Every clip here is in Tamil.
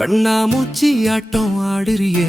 கண்ணா மூச்சி ஆட்டம் ஆடுறியே.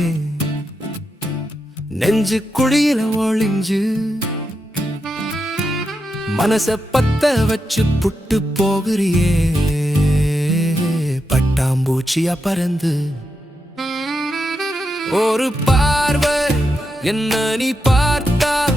நெஞ்சு குழியில ஒளிஞ்சு. மனச பத்த வச்சு புட்டு போகிறியே. பட்டாம்பூச்சியா பறந்து. ஒரு பார்வை என்ன நீ பார்த்தால்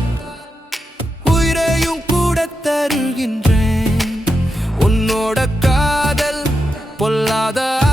உயிரையும் கூட தருகின்றேன். உன்னோட காதல் பொல்லாதா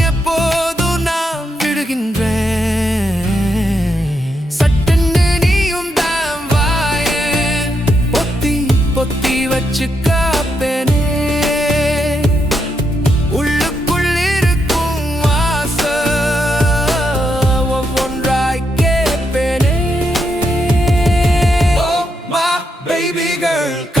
baby girl.